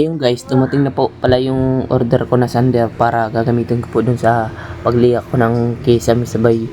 Ayun guys, dumating na po pala yung order ko na sander para gagamitin ko po dun sa pagliyak ko ng kesame sabay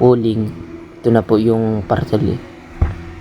uling. Ito na po yung parcel eh.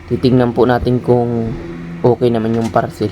Titingnan po natin kung okay naman yung parcel.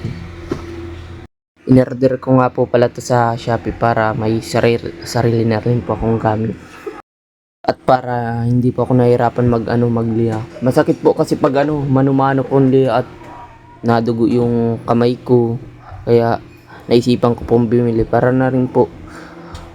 In-order ko nga po pala to sa Shopee para may sarili, sarili na rin po akong gamit. At para hindi po ako nahirapan mag ano magliya. Masakit po kasi pag ano manumano liya at nadugo yung kamay ko. Kaya naisipan ko pong bumili para na rin po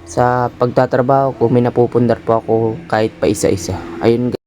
sa pagtatrabaho ko may napupundar po ako kahit pa isa-isa. Ayun guys.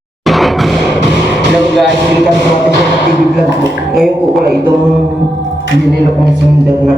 Hello guys, welcome to sa TV vlog po. Ngayon po wala itong binili kong cylinder na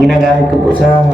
ginagamit ko po sa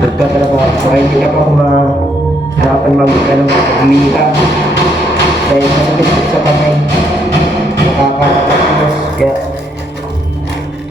pagtatrabaho. Kaya hindi na po mag ano, umiika. Dahil masakit po sa kamay. Nakakatapos. Kaya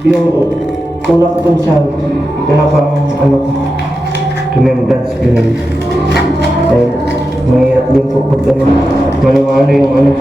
yung ko pong sa ito na pang ano remembrance ganun. Dahil mahirap din po pag ano, ano yung ano,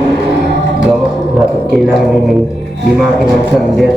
gawa. Dapat kailangan ay may limakin ng sander.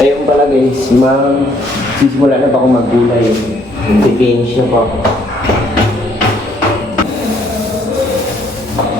Ayun pala guys, mag sisimula na ba ako maggulay. Finish na pa.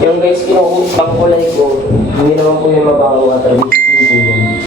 Yung guys, kinukutang kulay ko, hindi naman po yung din po yan.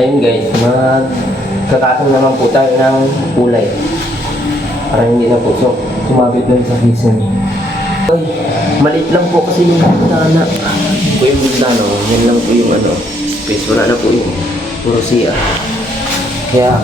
Ayun guys, magkakatong naman po tayo ng kulay. Para hindi na po so, sumabit dun sa kitchen. Ay, malit lang po kasi yung bintana. Po yung bintana, oh. yan lang po yung ano, space. Wala na po yung puro siya. Kaya,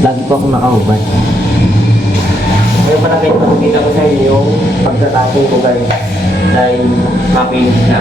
lagi po akong nakahubad. Kaya pala kayo makikita ko sa inyo yung pagkatapong ko guys. Dahil mapinis na.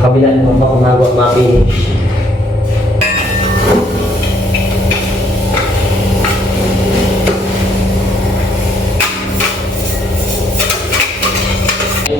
Kabila naman pa kung magawa ma-finish.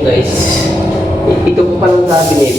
Guys, ito po palang cabinet.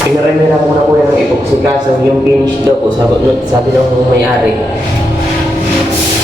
Pinaremera ko na po yan ng epoxy kaso yung finish daw po, sabi, sabi ng may-ari,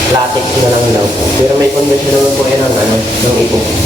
latex na lang daw. Pero may condition naman po yan ng ano, ng epoxy.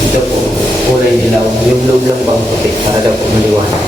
Ito po, kulay dilaw. Yung blue lang pang puti para daw po maliwanag.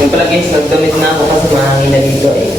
Yung pala guys, nagdamit na ako kasi mahangin na dito eh.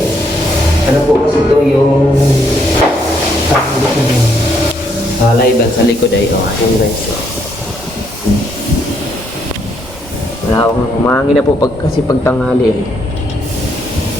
Ano po kasi ito yung... Ah, live sa likod ay, oh, yun guys. Wala akong mahangin na po pag, kasi pag tanghali eh.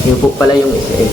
Yun po pala yung isa eh.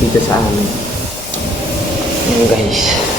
Dito sa amin. Yun guys.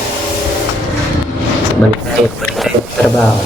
Tayo sa trabaho.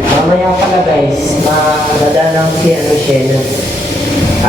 Mamaya pala guys, madadalang si ano siya na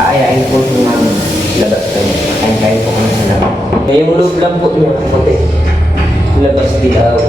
aayain po mga labas kayo. Kain kayo po kami sa labas. Kaya yung loob lang po niya, puti. Labas dilaw.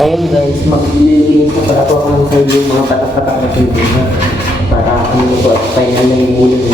Ayun guys, maglilinis na pala po ako sa yung mga patak-patak na pinto para ano po, final na yung ulo.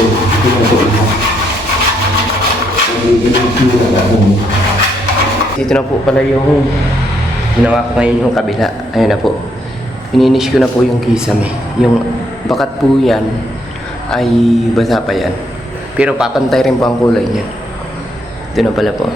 Dito na po pala yung ginawa ko ngayon yung kabila. Ayun na po. Finish ko na po yung kisame. Yung bakat po yan ay basa pa yan. Pero papantay rin po ang kulay niya. Ito na pala po.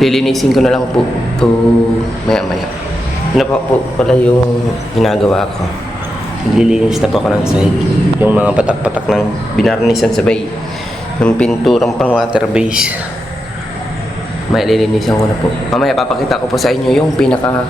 Lilinisin ko na lang po to maya maya. Ano po pala yung ginagawa ko. Lilinis na po ako ng side. Yung mga patak-patak ng binarnisan sabay. Yung pinturang pang water base. May lilinisan ko na po. Mamaya papakita ko po sa inyo yung pinaka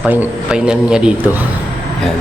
fin- final niya dito. Yan.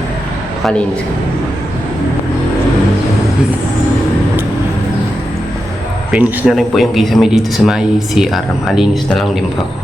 Pakalinis ko. Finish na rin po yung kisame dito sa may CR. Malinis na lang din po ako.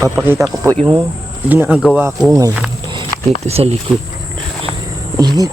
Papakita ko po yung ginagawa ko ngayon dito sa likod. Init.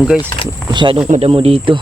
Guys, masyadong madamo dito.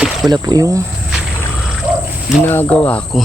Ito pala po yung ginagawa ko.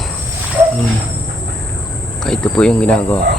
Hmm. Kaya ito po yung ginagawa ko.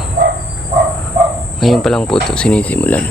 Ngayon pa lang po ito sinisimulan.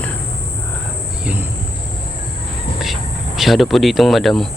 Yun. Masyado po ditong madamo.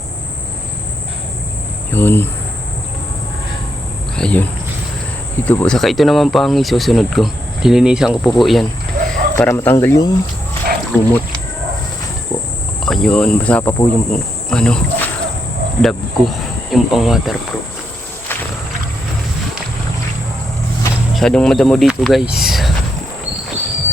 Yun. Ayun. Ito po. Saka ito naman pa ang isusunod ko. Dilinisan ko po po yan. Para matanggal yung lumot. Ayun. Basa pa po yung ano dab ko. Yung pang waterproof. Masyadong madamo dito guys.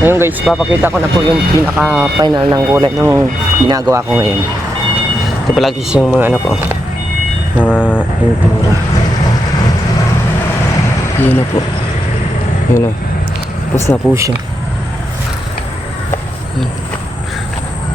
Ngayon guys, papakita ko na po yung pinaka-final ng kulay ng ginagawa ko ngayon. Ito pala yung mga ano ko. Mga pintura. Yun na po. Yun na. Tapos na po siya. Yun.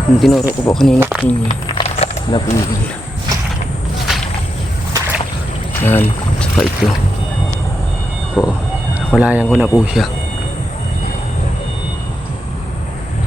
Yung tinuro ko po kanina inyo. Na po yun. Yan. Saka ito. Po. Nakulayan ko na po siya.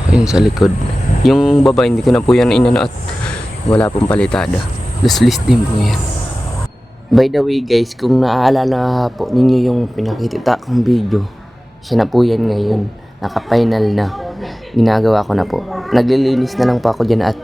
Ayun sa likod. Yung baba hindi ko na po yan inano at wala pong palitada. List din po yan. By the way guys, kung naaalala po ninyo yung pinakita kong video, siya na po yan ngayon. Naka-final na. Ginagawa ko na po. Naglilinis na lang po ako dyan at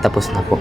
tapos na po.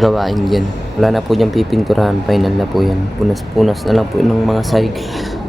Gawain dyan. Wala na po dyan pipinturahan. Final na po yan. Punas-punas na lang po ng mga sahig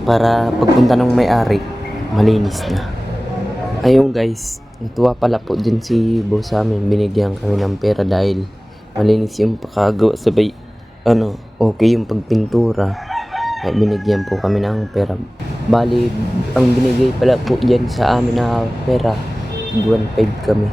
para pagpunta ng may-ari, malinis na. Ayun guys, natuwa pala po din si boss sa amin. Binigyan kami ng pera dahil malinis yung pakagawa sabay ano, okay yung pagpintura. Kaya binigyan po kami ng pera. Bali, ang binigay pala po dyan sa amin na pera, 1.5 kami.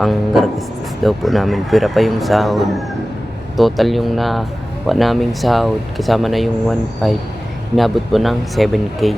Pang garagastos daw po namin. Pera pa yung sahod. Total yung na wa naming sahod kasama na yung 1.5. Inabot po ng 7k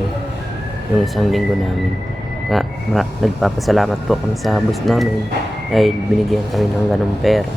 yung isang linggo namin nga mara- nagpapasalamat po kami sa boss namin dahil binigyan kami ng ganong pera